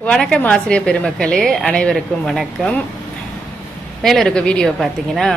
வணக்கம் ஆசிரியர் பெருமக்களே அனைவருக்கும் வணக்கம். மேலே இருக்க வீடியோ பார்த்தீங்கன்னா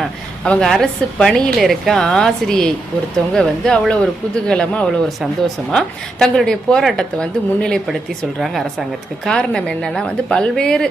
அவங்க அரசு பணியில் இருக்க ஆசிரியை ஒருத்தவங்க வந்து அவ்வளோ ஒரு குதூகலமாக அவ்வளோ ஒரு சந்தோஷமாக தங்களுடைய போராட்டத்தை வந்து முன்னிலைப்படுத்தி சொல்கிறாங்க அரசாங்கத்துக்கு. காரணம் என்னன்னா வந்து பல்வேறு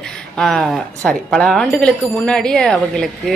சாரி பல ஆண்டுகளுக்கு முன்னாடியே அவங்களுக்கு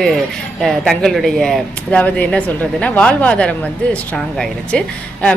தங்களுடைய அதாவது என்ன சொல்கிறதுனா வாழ்வாதாரம் வந்து ஸ்ட்ராங் ஆயிடுச்சு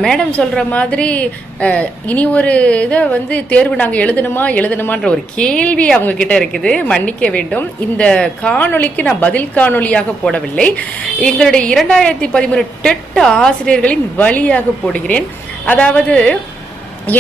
மேடம் சொல்கிற மாதிரி இனி ஒரு இதை வந்து தேர்வு நாங்கள் எழுதணுமா எழுதணுமான்ற ஒரு கேள்வி அவங்கக்கிட்ட இருக்குது. மன்னிக்க வேண்டும். இந்த கேள்விக்கு நான் பதில் காணொலியாக போடவில்லை. எங்களுடைய இரண்டாயிரத்தி பதிமூணு டெட் ஆசிரியர்களின் வழியாக போடுகிறேன். அதாவது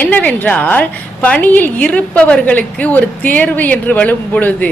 என்னவென்றால் பணியில் இருப்பவர்களுக்கு ஒரு தேர்வு என்று வரும் பொழுது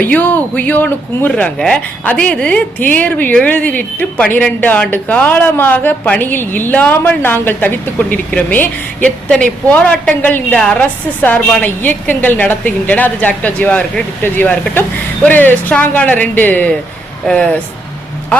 ஐயோ குய்யோன்னு குமுறுறாங்க. அதே இது தேர்வு எழுதிவிட்டு பனிரெண்டு ஆண்டு காலமாக பணியில் இல்லாமல் நாங்கள் தவித்து கொண்டிருக்கிறோமே எத்தனை போராட்டங்கள் இந்த அரசு சார்பான இயக்கங்கள் நடத்துகின்றன. அது ஜாக்டர் ஜீவா இருக்கட்டும் டிக்டர் ஜீவா இருக்கட்டும் ஒரு ஸ்ட்ராங்கான ரெண்டு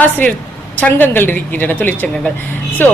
ஆசிரியர் சங்கங்கள் இருக்கின்றன தொழிற்சங்கங்கள். ஸோ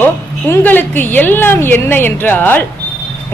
உங்களுக்கு எல்லாம் என்ன என்றால்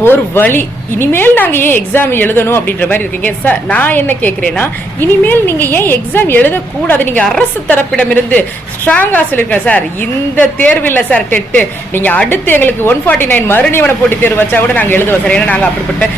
ஒரு வழி. இனிமேல் நாங்கள் ஏன் எக்ஸாம் எழுதணும் அப்படின்ற மாதிரி இருக்கீங்க? சார் நான் என்ன கேட்குறேன்னா இனிமேல் நீங்கள் ஏன் எக்ஸாம் எழுதக்கூடாது? நீங்கள் அரசு தரப்பிடமிருந்து ஸ்ட்ராங்காக சொல்லியிருக்கேன் சார். இந்த தேர்வு இல்லை சார் டெட்டு. நீங்கள் அடுத்து எங்களுக்கு ஒன் ஃபார்ட்டி நைன் மறுநியமன போட்டி தேர்வு வச்சா கூட நாங்கள் எழுதுவோம் சார். ஏன்னா நாங்கள் அப்படிப்பட்ட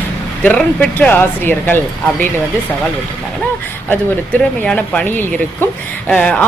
திறன் பெற்ற ஆசிரியர்கள் அப்படின்னு வந்து சவால் விட்டுருந்தாங்கன்னா அது ஒரு திறமையான பணியில் இருக்கும்.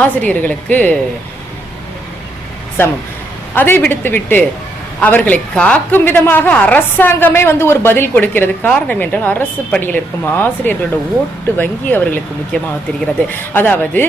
ஆசிரியர்களுக்கு சமம். அதை விடுத்துவிட்டு அவர்களை காக்கும் விதமாக அரசாங்கமே வந்து ஒரு பதில் கொடுக்கிறது. காரணம் என்றால் அரசு பணியில் இருக்கும் ஆசிரியர்களோட ஓட்டு வங்கி அவர்களுக்கு முக்கியமாக தெரிகிறது. அதாவது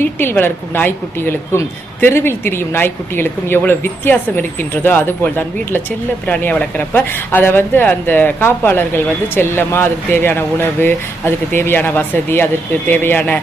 வீட்டில் வளர்க்கும் நாய்க்குட்டிகளுக்கும் தெருவில் திரியும் நாய்க்குட்டிகளுக்கும் எவ்வளவு வித்தியாசம் இருக்கின்றதோ அதுபோல் தான் வீட்டில் செல்ல பிராணியாக வளர்க்குறப்ப அதை வந்து அந்த காப்பாளர்கள் வந்து செல்லமாக அதுக்கு தேவையான உணவு அதுக்கு தேவையான வசதி அதற்கு தேவையான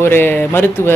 ஒரு மருத்துவ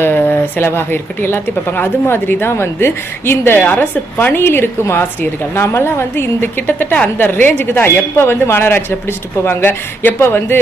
செலவாக இருக்கட்டும் எல்லாத்தையும் பார்ப்பாங்க. அது மாதிரி தான் வந்து இந்த அரசு பணியில் இருக்கும் ஆசிரியர்கள் நாமெல்லாம் வந்து இந்த கிட்டத்தட்ட அந்த ரேஞ்சுக்கு தான். எப்போ வந்து மாநகராட்சியில் பிடிச்சிட்டு போவாங்க? எப்போ வந்து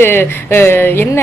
என்ன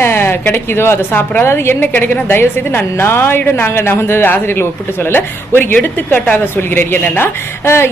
கிடைக்குதோ அதை சாப்பிட்றோம். அதாவது என்ன கிடைக்கணும் தயவுசெய்து நான் நாயுடன் நாங்கள் நான் வந்து ஆசிரியர்களை ஒப்பிட்டு சொல்லலை. ஒரு எடுத்துக்காட்டாக சொல்கிறேன். என்னன்னா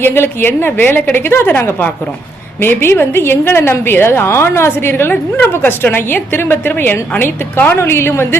எங்களுக்கு என்ன வேலை கிடைக்குதோ அதை நாங்கள் பார்க்குறோம். மேபி வந்து எங்களை நம்பி அதாவது ஆண் ஆசிரியர்கள்லாம் இன்னும் ரொம்ப கஷ்டம். நான் ஏன் திரும்ப திரும்ப என் அனைத்து காணொலியிலும் வந்து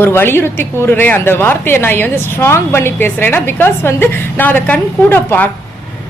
ஒரு வலியுறுத்தி கூறுறேன். அந்த வார்த்தையை நான் வந்து ஸ்ட்ராங் பண்ணி பேசுறேன்னா பிகாஸ் வந்து நான் அதை கண் கூட பா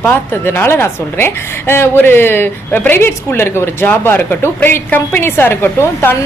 பார்த்ததுனால நான் சொல்கிறேன் ஒரு ப்ரைவேட் ஸ்கூலில் இருக்க ஒரு ஜாபாக இருக்கட்டும் ப்ரைவேட் கம்பெனிஸாக இருக்கட்டும் தன்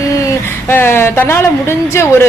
தன்னால் முடிஞ்ச ஒரு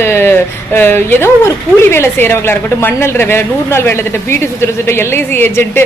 ஏதோ ஒரு கூலி வேலை செய்கிறவங்களா இருக்கட்டும் மண்ணல்ற வேலை நூறு நாள் வேலை திட்டம் வீடு சுற்றுற திட்டம் எல்ஐசி ஏஜென்ட்டு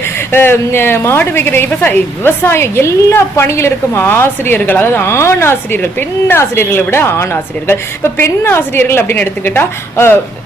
மாடு வைக்கிற விவசாய விவசாயம் எல்லா பணியில் இருக்கும் ஆசிரியர்கள் அதாவது ஆண் ஆசிரியர்கள் பெண் ஆசிரியர்களை விட ஆண் ஆசிரியர்கள். இப்போ பெண் ஆசிரியர்கள் அப்படின்னு எடுத்துக்கிட்டால்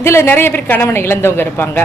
இதில் நிறைய பேர் கணவனை இழந்தவங்க இருப்பாங்க.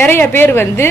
நிறைய பேர் வந்து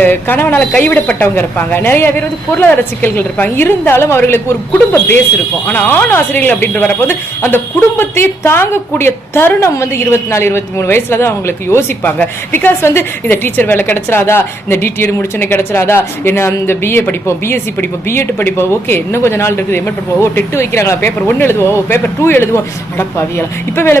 கணவனால் கைவிடப்பட்ட கைவிடப்பட்டவங்க இருப்பாங்க. நிறைய பேர் வந்து பொருளாதார சிக்கல்கள் இருப்பாங்க. இருந்தாலும் அவர்களுக்கு ஒரு குடும்ப பேஸ் இருக்கும். ஆனால் ஆண் ஆசிரியர்கள் அப்படின்ற வரப்போது அந்த குடும்பத்தையே தாங்கக்கூடிய தருணம் வந்து இருபத்தி நாலு இருபத்தி மூணு வயசுல தான் அவங்களுக்கு யோசிப்பாங்க. பிகாஸ் வந்து இந்த டீச்சர் வேலை கிடைச்சிடாதா இந்த டிடிஎட் முடிச்சோன்னே கிடைச்சிராதா? என்ன இந்த பிஏ படிப்போம் பிஎஸ்சி படிப்போம் பிஎட் படிப்போம். ஓகே இன்னும் கொஞ்சம் நாள் இருக்குது. எம்எட் படிப்போம் ஓ டெட்டு வைக்கிறாங்களா? பேப்பர் ஒன்று எழுதுவோம். பேப்பர் டூ எழுதுவோம். அடப்பாவியலாம் இப்போ வேலை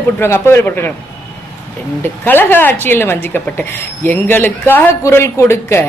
போட்டுருவாங்க அப்போ வேலை போட்டுருக்காங்க ரெண்டு கழக ஆட்சியில் வஞ்சிக்கப்பட்டு எங்களுக்காக குரல் கொடுக்க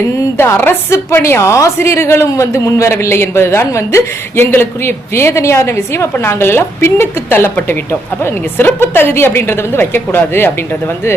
எந்த அரசு பணி ஆசிரியர்களும் வந்து முன்வரவில்லை என்பதுதான் வந்து எங்களுக்குரிய வேதனையான விஷயம். அப்போ நாங்கள் எல்லாம் பின்னுக்கு தள்ளப்பட்டு விட்டோம். அப்போ நீங்கள் சிறப்பு தகுதி அப்படின்றது வந்து வைக்கக்கூடாது அப்படின்றது வந்து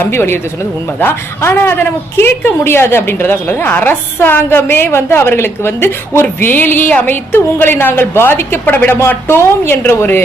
தம்பி வலியுறுத்தி சொன்னது உண்மைதான். ஆனால் அதை நம்ம கேட்க முடியாது அப்படின்றதா சொல்றது. அரசாங்கமே வந்து அவர்களுக்கு வந்து ஒரு வேலியை அமைத்து உங்களை நாங்கள் பாதிக்கப்பட விடமாட்டோம் என்ற ஒரு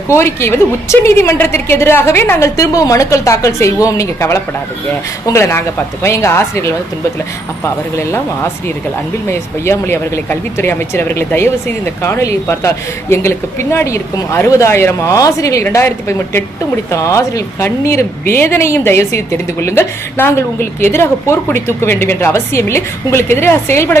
கோரிக்கையை வந்து உச்ச நீதிமன்றத்திற்கு எதிராகவே நாங்கள் திரும்பவும் மனுக்கள் தாக்கல் செய்வோம். நீங்கள் கவலைப்படாதீங்க. உங்களை நாங்கள் பார்த்துக்குவோம். எங்கள் ஆசிரியர்கள் வந்து துன்பத்தில். அப்போ அவர்கள் எல்லாம் ஆசிரியர்கள். அன்பில் மகேஷ் பையாமொழி அவர்களை கல்வித்துறை அமைச்சர் அவர்களை தயவு செய்து இந்த காணொலியை பார்த்தால் எங்களுக்கு பின்னாடி இருக்கும் அறுபதாயிரம் ஆசிரியர்கள் இரண்டாயிரத்தி பதிமூணு எட்டு முடித்த ஆசிரியர்கள் கண்ணீரும் வேதனையும் தயவு செய்து தெரிந்து கொள்ளுங்கள். நாங்கள் உங்களுக்கு எதிராக போர்க்கொடி தூக்க வேண்டும் என்ற அவசியமில்லை. உங்களுக்கு எதிராக செயல்பட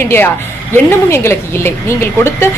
வேண்டிய எண்ணமும் எங்களுக்கு இல்லை. நீங்கள் கொடுத்த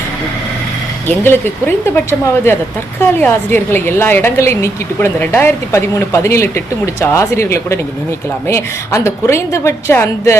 எங்களுக்கு குறைந்தபட்சமாவது அந்த தற்காலிக ஆசிரியர்களை எல்லா இடங்களையும் நீக்கிட்டு கூட இந்த ரெண்டாயிரத்தி பதிமூணு பதினேழு டெட்டு முடிச்ச ஆசிரியர்களை கூட நீங்க நியமிக்கலாமே. அந்த குறைந்தபட்ச அந்த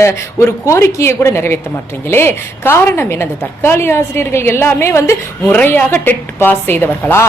ஒரு கோரிக்கையை கூட நிறைவேற்ற மாட்டீங்களே. காரணம் என்ன? அந்த தற்காலிக ஆசிரியர்கள் எல்லாமே வந்து முறையாக டெட் பாஸ் செய்தவர்களா?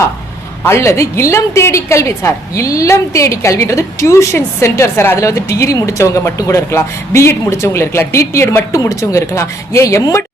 அல்லது இல்லம் தேடி கல்வி சார் இல்லம் தேடி கல்வின்றது டியூஷன் சென்டர் சார். அதில் வந்து டிகிரி முடிச்சவங்க மட்டும் கூட இருக்கலாம். பிஎட் முடிச்சவங்க இருக்கலாம். டிடிஎட் மட்டும் முடிச்சவங்க இருக்கலாம். ஏன் எம்எட்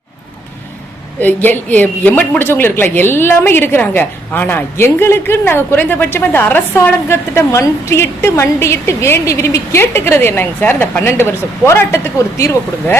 எம்எட் முடிச்சவங்களும் இருக்கலாம் எல்லாமே இருக்கிறாங்க. ஆனா எங்களுக்கு நாங்க குறைந்தபட்சம் இந்த அரசாங்கத்திட்ட மன்றியிட்டு மண்டியிட்டு வேண்டி விரும்பி கேட்டுக்கிறது என்னங்க சார்? இந்த பன்னெண்டு வருஷம் போராட்டத்துக்கு ஒரு தீர்வு கொடுங்க.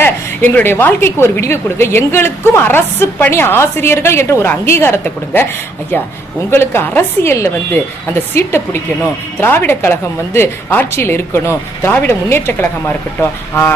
எங்களுடைய வாழ்க்கைக்கு ஒரு விடிவை கொடுங்க. எங்களுக்கும் அரசு பணி ஆசிரியர்கள் என்ற ஒரு அங்கீகாரத்தை கொடுங்க. ஐயா உங்களுக்கு அரசியல்ல வந்து அந்த சீட்டை பிடிக்கணும். திராவிட கழகம் வந்து ஆட்சியில் இருக்கணும். திராவிட முன்னேற்ற கழகமா இருக்கட்டும்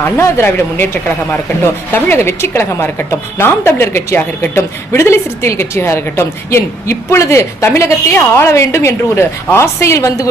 அண்ணா திராவிட முன்னேற்ற கழகமா இருக்கட்டும் தமிழக வெற்றி கழகமா இருக்கட்டும் நாம் தமிழர் கட்சியாக இருக்கட்டும் விடுதலை சிறுத்தைகள் கட்சியாக இருக்கட்டும் என் இப்பொழுது தமிழகத்தையே ஆள வேண்டும் என்று ஒரு ஆசையில் வந்து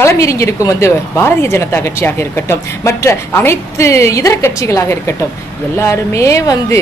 களமிறங்கி இருக்கும் வந்து பாரதிய ஜனதா கட்சியாக இருக்கட்டும் மற்ற அனைத்து இதர கட்சிகளாக இருக்கட்டும் எல்லாருமே வந்து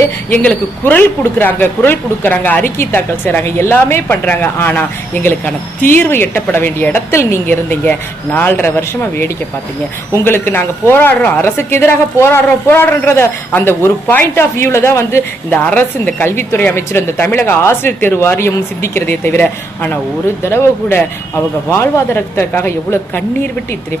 எங்களுக்கு குரல் கொடுக்குறாங்க குரல் கொடுக்குறாங்க அறிக்கை தாக்கல் செய்கிறாங்க எல்லாமே பண்றாங்க. ஆனா எங்களுக்கான தீர்வு எட்டப்பட வேண்டிய இடத்தில் நீங்க இருந்தீங்க. நாலரை வருஷமா வேடிக்கை பார்த்தீங்க உங்களுக்கு நாங்க போராடுறோம் அரசுக்கு எதிராக போராடுறோம் போராடுறோன்றத அந்த ஒரு பாயிண்ட் ஆஃப் வியூல தான் வந்து இந்த அரசு இந்த கல்வித்துறை அமைச்சர் இந்த தமிழக ஆசிரியர் தேர்வு வாரியமும் சிந்திக்கிறதே தவிர ஆனால் ஒரு தடவை கூட அவங்க வாழ்வாதாரத்துக்காக எவ்வளோ கண்ணீர் விட்டு இத்தனை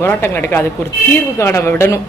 போராட்டங்கள் நடக்குது அதுக்கு ஒரு தீர்வு காண விடணும்.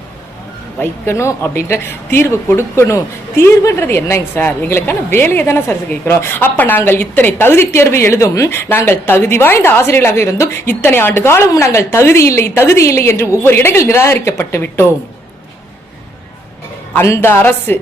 வைக்கணும் அப்படின்ற தீர்வு கொடுக்கணும். தீர்வுன்றது என்னங்க சார்? எங்களுக்கான வேலையை தானே சார் கேட்கிறோம். அப்ப நாங்கள் இத்தனை தகுதி தேர்வு எழுதும் நாங்கள் தகுதி வாய்ந்த ஆசிரியர்களாக இருந்தும் இத்தனை ஆண்டு காலமும் நாங்கள் தகுதி இல்லை தகுதி இல்லை என்று ஒவ்வொரு இடங்கள் நிராகரிக்கப்பட்டு விட்டோம். அந்த அரசு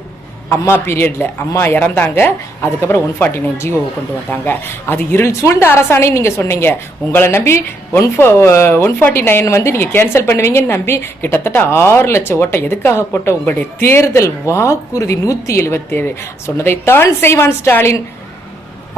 அம்மா பீரியடில் அம்மா இறந்தாங்க. அதுக்கப்புறம் ஒன் ஃபார்ட்டி நைன் ஜிஓவை கொண்டு வந்தாங்க. அது இருள் சூழ்ந்த அரசாணை நீங்கள் சொன்னீங்க. உங்களை நம்பி ஒன் ஃபோ ஒன் ஃபார்ட்டி நைன் வந்து நீங்கள் கேன்சல் பண்ணுவீங்கன்னு நம்பி கிட்டத்தட்ட ஆறு லட்சம் ஓட்டை எதுக்காக போட்ட உங்களுடைய தேர்தல் வாக்குறுதி நூற்றி எழுபத்தேழு சொன்னதைத்தான் செய்வான் ஸ்டாலின்.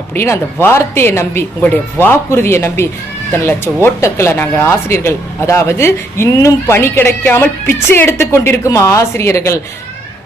அப்படின்னு அந்த வார்த்தையை நம்பி உங்களுடைய வாக்குறுதியை நம்பி இத்தனை லட்சம் ஓட்டக்களை நாங்கள் ஆசிரியர்கள் அதாவது இன்னும் பணி கிடைக்காமல் பிச்சை எடுத்து கொண்டிருக்கும் ஆசிரியர்கள்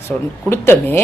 சொன் கொடுத்தமே.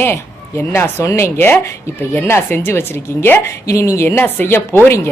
என்ன சொன்னீங்க? இப்போ என்ன செஞ்சு வச்சுருக்கீங்க? இனி நீங்கள் என்ன செய்ய போகிறீங்க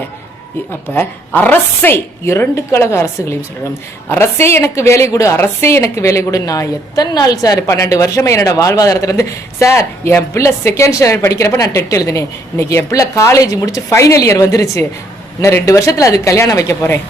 அப்போ அரசை இரண்டு கழக அரசுகளையும் சொல்லணும். அரசே எனக்கு வேலை கொடு அரசே எனக்கு வேலை கொடு. நான் எத்தனை நாள் சார் பன்னெண்டு வருஷமாக என்னோட வாழ்வாதாரத்துலேருந்து சார் என் பிள்ளை செகண்ட் ஸ்டாண்டர்ட் படிக்கிறப்ப நான் டெட் எழுதினேன். இன்னைக்கு என் பிள்ளை காலேஜ் முடிச்சு ஃபைனல் இயர் வந்துருச்சு. இன்னும் ரெண்டு வருஷத்தில் அது கல்யாணம் வைக்க போகிறேன்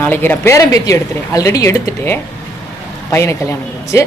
நாளைக்கு நான் பேரம்பேத்தி எடுத்துட்டேன். ஆல்ரெடி எடுத்துட்டேன். பையனுக்கு கல்யாணம் இருந்துச்சு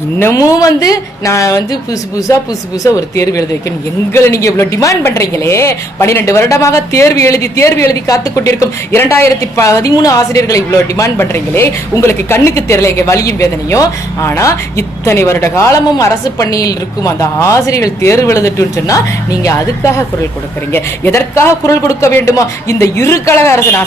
இன்னமும் வந்து நான் வந்து புதுசு புதுசாக புதுசு புதுசாக ஒரு தேர்வு எழுத வைக்கணும். எங்களை நீங்கள் இவ்வளோ டிமாண்ட் பண்ணுறீங்களே பன்னிரெண்டு வருடமாக தேர்வு எழுதி தேர்வு எழுதி காத்து கொண்டிருக்கும் இரண்டாயிரத்தி பதிமூணு ஆசிரியர்களை இவ்வளோ டிமாண்ட் பண்ணுறீங்களே உங்களுக்கு கண்ணுக்கு தெரியல எங்கள் வலியும் வேதனையும். ஆனால் இத்தனை வருட காலமும் அரசு பணியில் இருக்கும் அந்த ஆசிரியர்கள் தேர்வு எழுதட்டும்னு சொன்னால் நீங்கள் அதுக்காக குரல் கொடுக்குறீங்க. எதற்காக குரல் கொடுக்க வேண்டுமா? இந்த இரு கழக அரசு நான்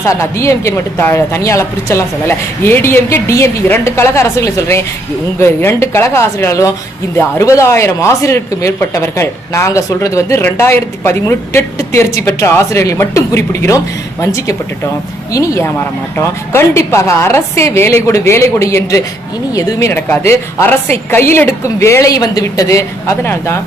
சார் நான் டிஎம்கே மட்டும் த- தனியால் பிரிச்செல்லாம் சொல்லலை. ஏடிஎம்கே டிஎம்கே இரண்டு கழக அரசுகளை சொல்கிறேன் உங்கள் இரண்டு கழக ஆசிரியர்களும் இந்த அறுபதாயிரம் ஆசிரியருக்கு மேற்பட்டவர்கள். நாங்கள் சொல்றது வந்து ரெண்டாயிரத்தி பதிமூணு டெட்டு தேர்ச்சி பெற்ற ஆசிரியர்களை மட்டும் குறிப்பிடுகிறோம். வஞ்சிக்கப்பட்டுட்டோம். இனி ஏமாற மாட்டோம் கண்டிப்பாக அரசே வேலை கொடு வேலை கொடு என்று இனி எதுவுமே நடக்காது. அரசை கையில் எடுக்கும் வேலை வந்து விட்டது அதனால்தான்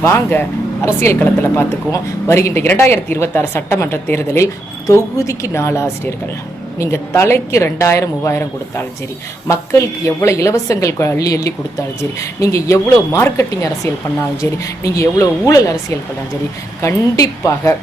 வாங்க அரசியல் களத்தில் பார்த்துக்குவோம். வருகின்ற இரண்டாயிரத்தி இருபத்தாறு சட்டமன்ற தேர்தலில் தொகுதிக்கு நாலு ஆசிரியர்கள். நீங்கள் தலைக்கு ரெண்டாயிரம் மூவாயிரம் கொடுத்தாலும் சரி மக்களுக்கு எவ்வளோ இலவசங்கள் அள்ளி அள்ளி கொடுத்தாலும் சரி நீங்கள் எவ்வளோ மார்க்கெட்டிங் அரசியல் பண்ணாலும் சரி நீங்கள் எவ்வளோ ஊழல் அரசியல் பண்ணாலும் சரி கண்டிப்பாக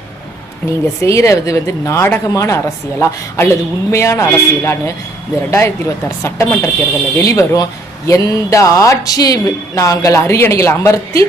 நீங்கள் செய்கிறது வந்து நாடகமான அரசியலா அல்லது உண்மையான அரசியலான்னு இந்த ரெண்டாயிரத்தி இருபத்தாறு சட்டமன்ற தேர்தலில் வெளிவரும். எந்த ஆட்சியை நாங்கள் அரியணையில் அமர்த்தி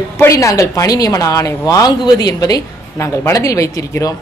எப்படி நாங்கள் பணி நியமன ஆணை வாங்குவது என்பதை நாங்கள் மனதில் வைத்திருக்கிறோம்.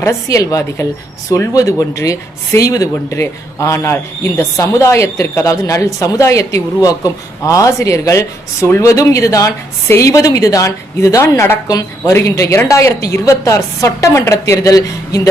அரசியல்வாதிகள் சொல்வது ஒன்று செய்வது ஒன்று. ஆனால் இந்த சமுதாயத்திற்கு அதாவது நல் சமுதாயத்தை உருவாக்கும் ஆசிரியர்கள் சொல்வதும் இதுதான் செய்வதும் இதுதான் இதுதான் நடக்கும். வருகின்ற இரண்டாயிரத்தி இருபத்தாறு சட்டமன்ற தேர்தல் இந்த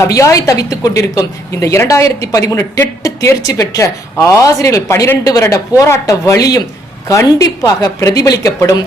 தவியாய் தவித்துக் கொண்டிருக்கும். இந்த இரண்டாயிரத்தி பதிமூணு டெட்டு தேர்ச்சி பெற்ற ஆசிரியர்கள் பனிரெண்டு வருட போராட்ட வழியும் கண்டிப்பாக பிரதிபலிக்கப்படும்.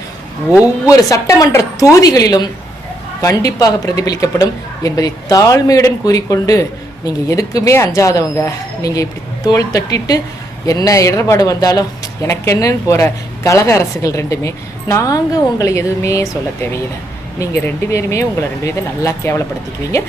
ஒவ்வொரு சட்டமன்ற தொகுதிகளிலும் கண்டிப்பாக பிரதிபலிக்கப்படும் என்பதை தாழ்மையுடன் கூறிக்கொண்டு நீங்கள் எதுக்குமே அஞ்சாதவங்க. நீங்கள் இப்படி தோல் தட்டிட்டு என்ன இடர்பாடு வந்தாலும் எனக்கு என்னன்னு போகிற கழக அரசுகள் ரெண்டுமே நாங்கள் உங்களை எதுவுமே சொல்ல தேவையில்லை. நீங்கள் ரெண்டு பேருமே உங்களை ரெண்டு பேரும் நல்லா கேவலப்படுத்திக்குவீங்க.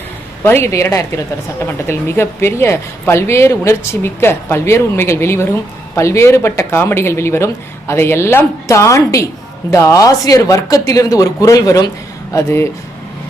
வருகின்ற இரண்டாயிரத்தி இருபத்தாறு சட்டமன்றத்தில் மிகப்பெரிய பல்வேறு உணர்ச்சி மிக்க பல்வேறு உண்மைகள் வெளிவரும் பல்வேறுபட்ட காமெடிகள் வெளிவரும். அதையெல்லாம் தாண்டி இந்த ஆசிரியர் வர்க்கத்திலிருந்து ஒரு குரல் வரும். அது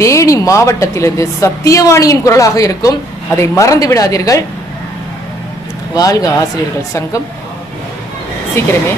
தேனி மாவட்டத்திலிருந்து சத்தியவாணியின் குரலாக இருக்கும். அதை மறந்து விடாதீர்கள். வாழ்க ஆசிரியர்கள் சங்கம். சீக்கிரமே.